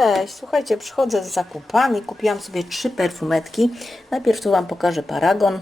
Cześć, słuchajcie, przychodzę z zakupami, kupiłam sobie trzy perfumetki. Najpierw tu Wam pokażę Paragon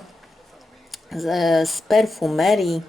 z, z perfumerii,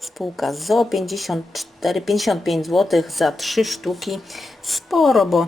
spółka ZO, 54-55 zł za trzy sztuki. Sporo, bo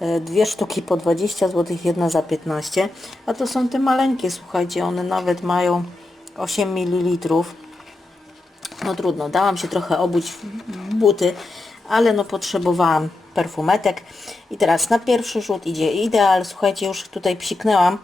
e, dwie sztuki po 20 zł, jedna za 15. A to są te maleńkie, słuchajcie, one nawet mają 8 ml. No trudno, dałam się trochę obuć w buty, ale no potrzebowałam perfumetek. I teraz na pierwszy rzut idzie ideal. Słuchajcie, już tutaj psiknęłam,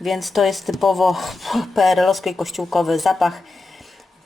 więc to jest typowo PRL-owski kościółkowy zapach.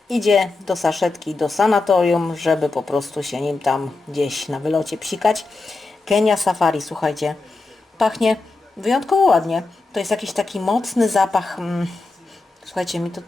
Idzie do saszetki, do sanatorium, żeby po prostu się nim tam gdzieś na wylocie psikać. Kenia Safari, słuchajcie, pachnie wyjątkowo ładnie. To jest jakiś taki mocny zapach. mm, Słuchajcie, mi to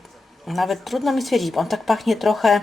nawet trudno mi stwierdzić, bo on tak pachnie trochę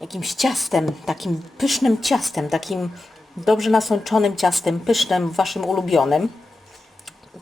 jakimś ciastem, takim pysznym ciastem, takim dobrze nasączonym ciastem, pysznym, waszym ulubionym.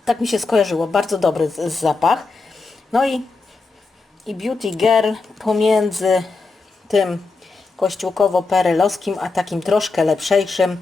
Tak mi się skojarzyło, bardzo dobry zapach. No i, i Beauty Girl pomiędzy tym kościółkowo-perelowskim, a takim troszkę lepszejszym.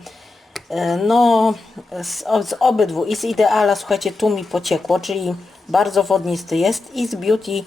E, No, z, z obydwu i z Ideala, słuchajcie, tu mi pociekło, czyli bardzo wodnisty jest i z Beauty y,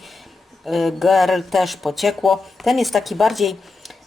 Girl też pociekło. Ten jest taki bardziej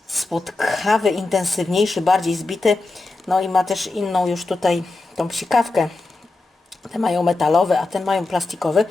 słodkawy, intensywniejszy, bardziej zbity. No i ma też inną już tutaj tą psikawkę. Te mają metalowy, a ten mają plastikowy.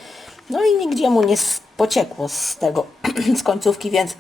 No i nigdzie mu nie pociekło z tego, z końcówki, więc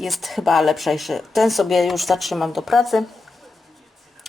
jest chyba lepszejszy. Ten sobie już zatrzymam do pracy,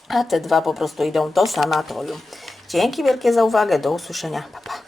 a te dwa po prostu idą do sanatorium. Dzięki wielkie za uwagę, do usłyszenia, pa pa.